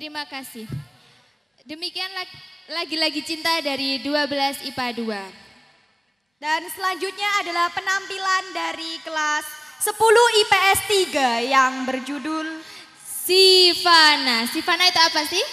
Terima kasih. Demikian lagi-lagi cinta dari 12 IPA 2. Dan selanjutnya adalah penampilan dari kelas 10 IPS 3 yang berjudul Sivana. Sivana itu apa sih?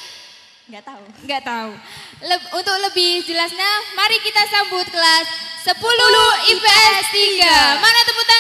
Enggak tahu. Enggak tahu. Le untuk lebih jelasnya, mari kita sambut kelas 10 IPS 3. Mana tepuk tangannya?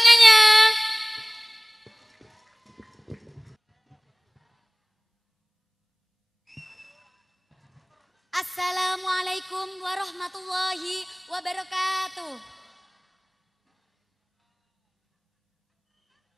Assalamualaikum warahmatullahi wabarakatuh.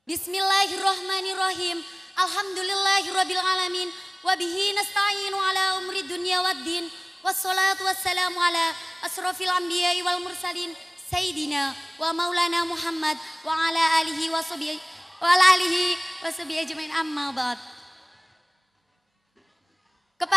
Bismillahirrahmanirrahim. Alhamdulillahirabbil alamin. Wabihi nasta'inu ala umri dunya waddin. Wassalatu wassalamu ala asrafil anbiya'i wal mursalin. Sayyidina wa maulana Muhammad wa ala alihi wa sahbihi wa ala alihi wa sahbihi ajmain amma ba'd.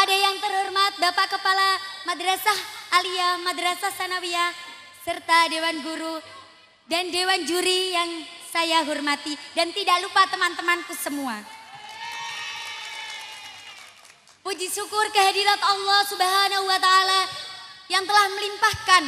Kepada yang terhormat Bapak Kepala Madrasah Alia Madrasah Sanawiyah serta Dewan Guru dan Dewan Juri yang saya hormati dan tidak lupa teman-temanku semua. Puji syukur kehadirat Allah Subhanahu wa taala yang telah melimpahkan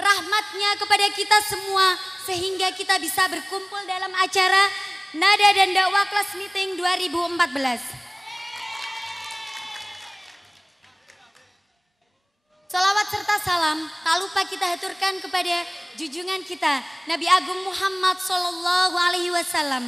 rahmatnya kepada kita semua sehingga kita bisa berkumpul dalam acara Nada dan Dakwah Kelas Meeting 2014. Salam tak lupa kita haturkan kepada junjungan kita Nabi Agung Muhammad Sallallahu Alaihi Wasallam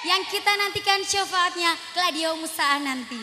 yang kita nantikan syafaatnya kelak di nanti.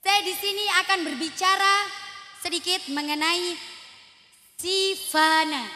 Saya di sini akan berbicara sedikit mengenai Sifana.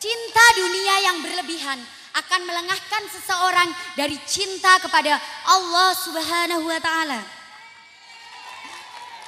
Cinta dunia yang berlebihan akan melengahkan seseorang dari cinta kepada Allah Subhanahu wa taala.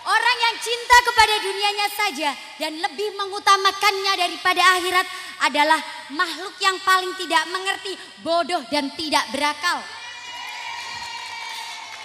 Orang yang cinta kepada dunianya saja dan lebih mengutamakannya daripada akhirat adalah makhluk yang paling tidak mengerti, bodoh dan tidak berakal.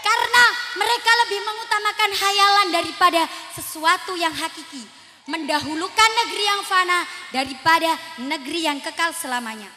Karena mereka lebih mengutamakan hayalan daripada sesuatu yang hakiki. Mendahulukan negeri yang fana daripada negeri yang kekal selamanya.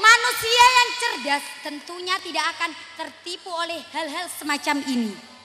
Manusia yang cerdas tentunya tidak akan tertipu oleh hal-hal semacam ini.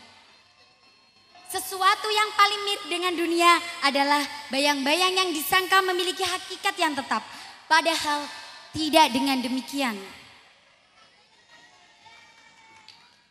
Sesuatu yang paling mirip dengan dunia adalah bayang-bayang yang disangka memiliki hakikat yang tetap. Padahal tidak dengan demikian.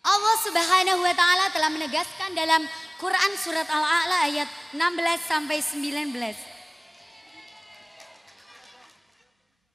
Allah Subhanahu wa taala telah menegaskan dalam Quran surat Al-A'la ayat 16 sampai 19.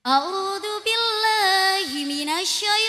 A'udzu billahi rajim.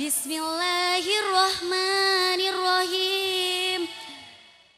Bismillahirrahmanirrahim.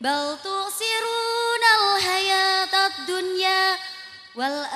Bal tu'sirunal hayatad dunya wal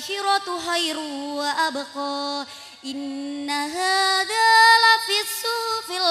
akhiratu khairu wa abqa. Inna hadza lafis suhufil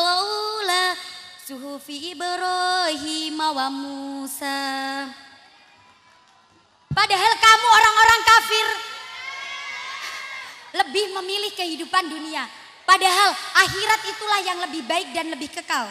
ula suhufi Ibrahim wa Musa. Padahal kamu orang-orang kafir lebih memilih kehidupan dunia Padahal akhirat itulah yang lebih baik dan lebih kekal.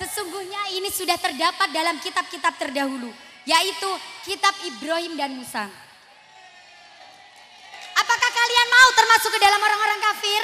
Sesungguhnya ini sudah terdapat dalam kitab-kitab terdahulu, yaitu kitab Ibrahim dan Musa. Apakah kalian mau termasuk ke dalam orang-orang kafir?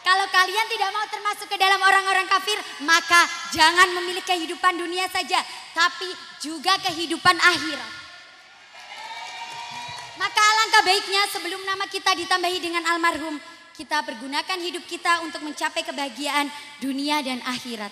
Kalau kalian tidak mau termasuk ke dalam orang-orang kafir, maka jangan memilih kehidupan dunia saja, tapi juga kehidupan akhirat. Alangkah baiknya sebelum nama kita ditambahi dengan almarhum, kita pergunakan hidup kita untuk mencapai kebahagiaan dunia dan akhirat.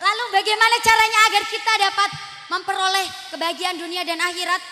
Lalu bagaimana caranya agar kita dapat memperoleh kebahagiaan dunia dan akhirat?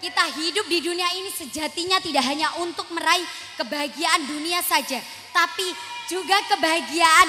Kita hidup di dunia ini sejatinya tidak hanya untuk meraih kebahagiaan dunia saja, tapi juga kebahagiaan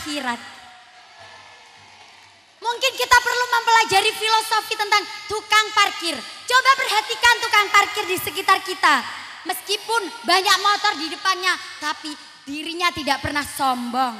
akhirat. Mungkin kita mempelajari filosofi tentang tukang parkir. Coba perhatikan tukang parkir di sekitar kita. Meskipun banyak motor di depannya, tapi dirinya tidak pernah sombong.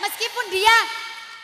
Meskipun dia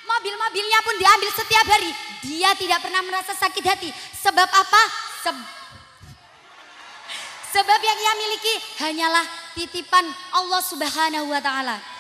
mobil-mobilnya pun diambil setiap hari, dia tidak pernah merasa sakit hati. Sebab apa? Seb Sebab yang ia miliki hanyalah titipan Allah Subhanahu wa taala.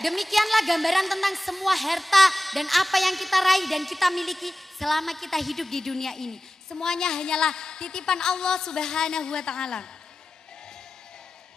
Demikianlah gambaran tentang semua harta dan apa yang kita raih dan kita miliki selama kita hidup di dunia ini. Semuanya hanyalah titipan Allah Subhanahu wa taala.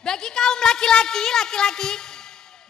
Bagi kaum laki-laki, laki-laki,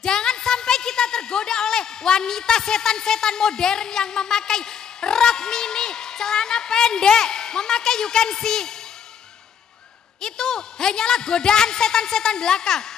jangan sampai kita tergoda oleh wanita setan-setan modern yang memakai rok mini, celana pendek, memakai you can see. Itu hanyalah godaan setan-setan belaka.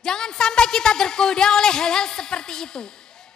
Jangan sampai kita tergoda oleh hal-hal seperti itu.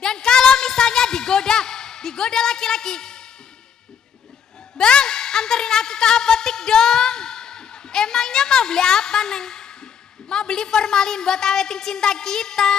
Dan kalau misalnya digoda, digoda laki-laki. Bang, anterin aku ke apotik dong. Emangnya mau beli apa, Neng? Mau beli formalin buat aweting cinta kita.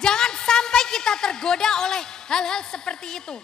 Jangan sampai kita tergoda oleh hal-hal seperti itu.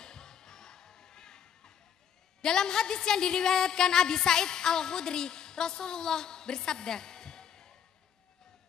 Dalam hadis yang diriwayatkan Abi Said Al-Khudri, Rasulullah bersabda,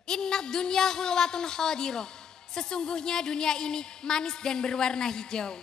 Inna dunya hulwatun khadiro. Sesungguhnya dunia ini manis dan berwarna hijau.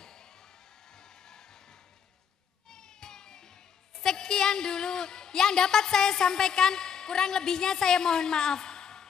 Sekian dulu yang dapat saya sampaikan. Kurang lebihnya saya mohon maaf.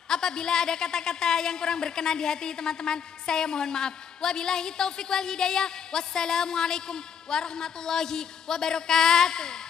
Apabila ada kata-kata yang kurang berkenan di hati teman-teman, saya mohon maaf. Wabillahi taufik wal hidayah. Wassalamualaikum warahmatullahi wabarakatuh.